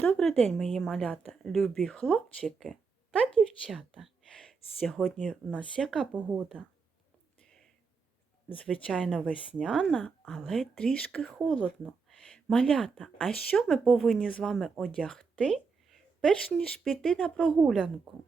Добрий день, мої малята, любі хлопчики та дівчата. Сьогодні в нас яка погода? Звичайно, весняна, але трішки холодно. Малята, а що ми повинні з вами одягти, перш ніж піти на прогулянку?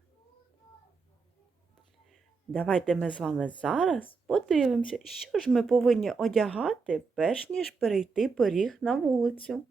Давайте ми з вами зараз подивимося, що ж ми повинні одягати, перш ніж перейти поріг на вулицю.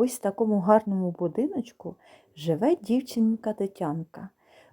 Ось в такому гарному будиночку живе дівчинка Тетянка.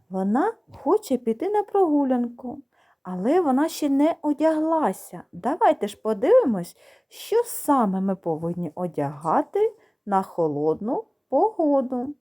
Вона хоче піти на прогулянку, але вона ще не одяглася. Давайте ж подивимось, що саме ми повинні одягати на холодну погоду.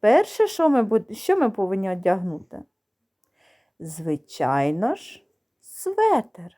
Перше, що ми, що ми повинні одягнути? Звичайно ж, светер.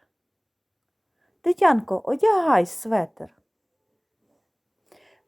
Тетянко, одягай светер.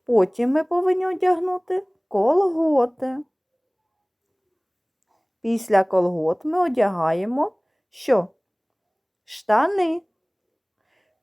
Потім ми повинні одягнути колготи. Після колгот ми одягаємо що? Штани.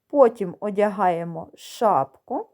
Потім одягаємо шапку,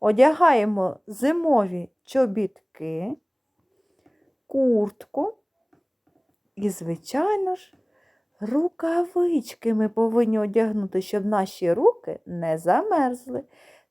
одягаємо зимові чобітки, куртку і, звичайно ж, рукавички ми повинні одягнути, щоб наші руки не замерзли.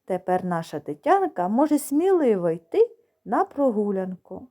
Тепер наша Тетянка може сміливо йти на прогулянку.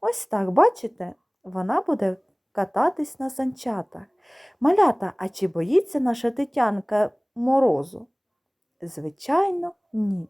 Ось так, бачите, вона буде кататись на санчатах. Малята, а чи боїться наша Тетянка морозу? Звичайно, ні.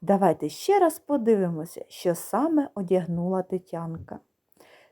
Давайте ще раз подивимося, що саме одягнула Тетянка.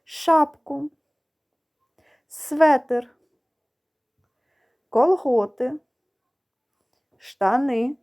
Шапку, светр, колготи, штани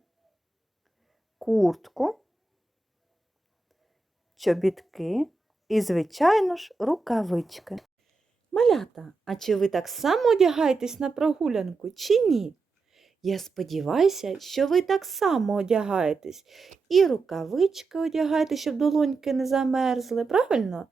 куртку, чобітки і, звичайно ж, рукавички. Малята, а чи ви так само одягаєтесь на прогулянку, чи ні? Я сподіваюся, що ви так само одягаєтесь. І рукавички одягаєте, щоб долоньки не замерзли, правильно?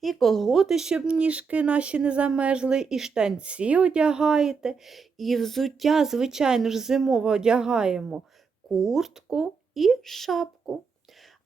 І колготи, щоб ніжки наші не замерзли, і штанці одягаєте, і взуття, звичайно ж, зимово одягаємо куртку і шапку.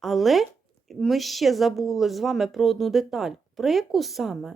Але ми ще забули з вами про одну деталь. Про яку саме?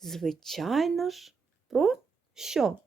Звичайно ж, про що?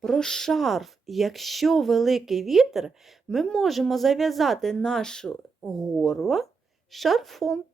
Про шарф. Якщо великий вітер, ми можемо зав'язати наше горло шарфом.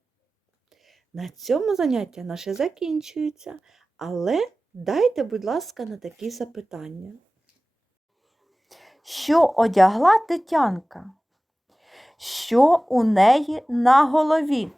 На цьому заняття наше закінчується, але дайте, будь ласка, на такі запитання. Що одягла Тетянка? Що у неї на голові?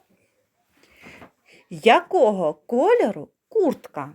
Якого кольору куртка?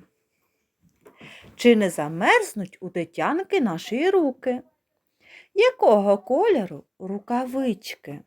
Чи не замерзнуть у Тетянки наші руки? Якого кольору рукавички?